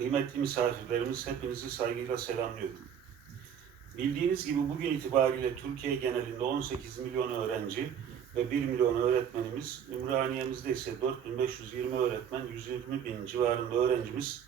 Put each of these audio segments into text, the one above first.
Kıymetli misafirlerimiz hepinizi saygıyla selamlıyorum. Bildiğiniz gibi bugün itibariyle Türkiye genelinde 18 milyon öğrenci ve 1 milyon öğretmenimiz, Ümraniye'mizde ise 4520 öğretmen, 120 bin civarında öğrencimiz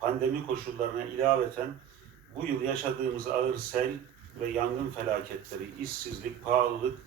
pandemi koşullarına ilaveten bu yıl yaşadığımız ağır sel ve yangın felaketleri, işsizlik, pahalılık,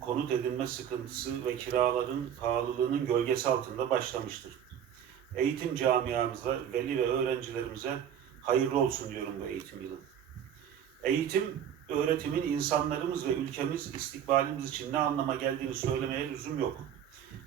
konut, edinme sıkıntısı ve kiraların pahalılığının gölgesi altında başlamıştır. Eğitim camiamıza, veli ve öğrencilerimize hayırlı olsun diyorum bu eğitim yılı. Eğitim, öğretimin insanlarımız ve ülkemiz istikbalimiz için ne anlama geldiğini söylemeye lüzum yok.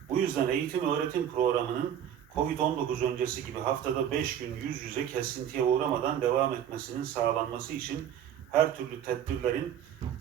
Bu yüzden eğitim öğretim programının Covid-19 öncesi gibi haftada 5 gün yüz yüze kesintiye uğramadan devam etmesinin sağlanması için her türlü tedbirlerin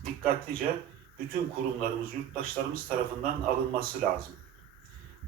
dikkatlice bütün kurumlarımız, yurttaşlarımız tarafından alınması lazım.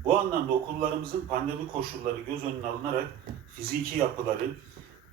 Bu anlamda okullarımızın pandemi koşulları göz önüne alınarak fiziki yapıları,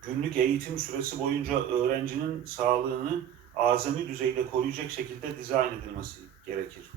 günlük eğitim süresi boyunca öğrencinin sağlığını azami düzeyde koruyacak şekilde dizayn edilmesi gerekir.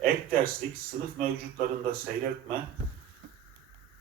Ek derslik, sınıf mevcutlarında seyretme,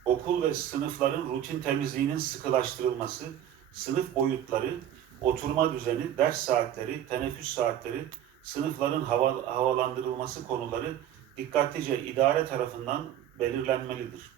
okul ve sınıfların rutin temizliğinin sıkılaştırılması, sınıf boyutları, oturma düzeni, ders saatleri, teneffüs saatleri, sınıfların hava, havalandırılması konuları dikkatlice idare tarafından belirlenmelidir.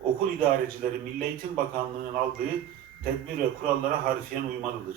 Okul idarecileri Milli Eğitim Bakanlığı'nın aldığı tedbir ve kurallara harfiyen uymalıdır.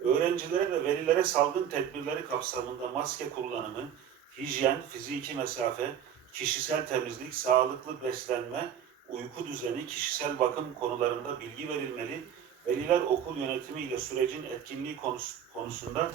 Öğrencilere ve velilere salgın tedbirleri kapsamında maske kullanımı, hijyen, fiziki mesafe, kişisel temizlik, sağlıklı beslenme, uyku düzeni, kişisel bakım konularında bilgi verilmeli. Veliler okul yönetimi ile sürecin etkinliği konusu- konusunda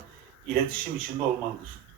iletişim içinde olmalıdır.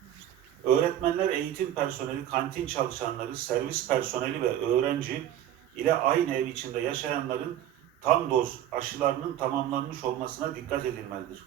Öğretmenler, eğitim personeli, kantin çalışanları, servis personeli ve öğrenci ile aynı ev içinde yaşayanların tam doz aşılarının tamamlanmış olmasına dikkat edilmelidir.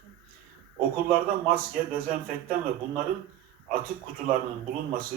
Okullarda maske, dezenfektan ve bunların atık kutularının bulunması,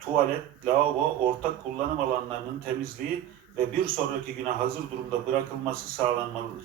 tuvalet, lavabo, ortak kullanım alanlarının temizliği ve bir sonraki güne hazır durumda bırakılması sağlanmalıdır.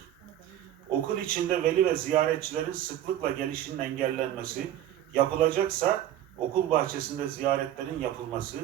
Okul içinde veli ve ziyaretçilerin sıklıkla gelişinin engellenmesi, yapılacaksa okul bahçesinde ziyaretlerin yapılması,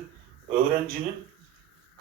öğrencinin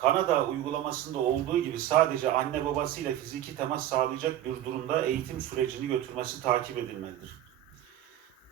Kanada uygulamasında olduğu gibi sadece anne babasıyla fiziki temas sağlayacak bir durumda eğitim sürecini götürmesi takip edilmelidir.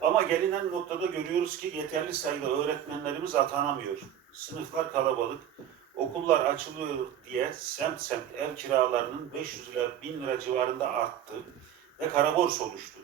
Ama gelinen noktada görüyoruz ki yeterli sayıda öğretmenlerimiz atanamıyor. Sınıflar kalabalık, okullar açılıyor diye semt semt ev kiralarının 500 ila 1000 lira civarında arttı ve kara borsa oluştu.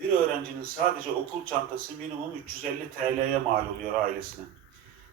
Bir öğrencinin sadece okul çantası minimum 350 TL'ye mal oluyor ailesine.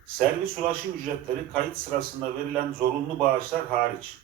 Servis ulaşım ücretleri kayıt sırasında verilen zorunlu bağışlar hariç.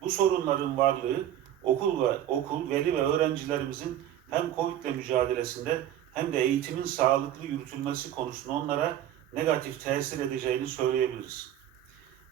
Bu sorunların varlığı okul ve okul, veli ve öğrencilerimizin hem Covid ile mücadelesinde hem de eğitimin sağlıklı yürütülmesi konusunda onlara negatif tesir edeceğini söyleyebiliriz.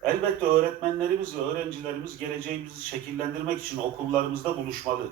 Elbette öğretmenlerimiz ve öğrencilerimiz geleceğimizi şekillendirmek için okullarımızda buluşmalı.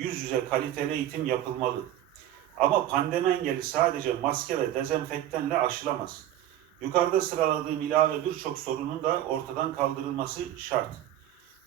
Yüz yüze kaliteli eğitim yapılmalı. Ama pandemi engeli sadece maske ve dezenfektanla aşılamaz. Yukarıda sıraladığım ilave birçok sorunun da ortadan kaldırılması şart.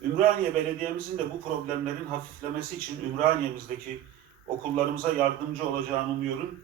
Ümraniye Belediye'mizin de bu problemlerin hafiflemesi için Ümraniye'mizdeki okullarımıza yardımcı olacağını umuyorum.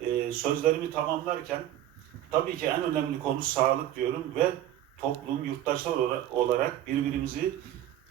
Ee, sözlerimi tamamlarken tabii ki en önemli konu sağlık diyorum ve toplum, yurttaşlar olarak- birbirimizi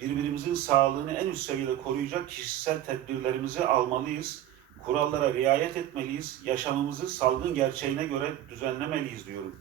birbirimizin sağlığını en üst seviyede koruyacak kişisel tedbirlerimizi almalıyız. Kurallara riayet etmeliyiz. Yaşamımızı salgın gerçeğine göre düzenlemeliyiz diyorum.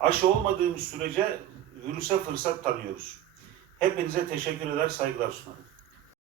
Aşı olmadığımız sürece virüse fırsat tanıyoruz. Hepinize teşekkür eder, saygılar sunarım.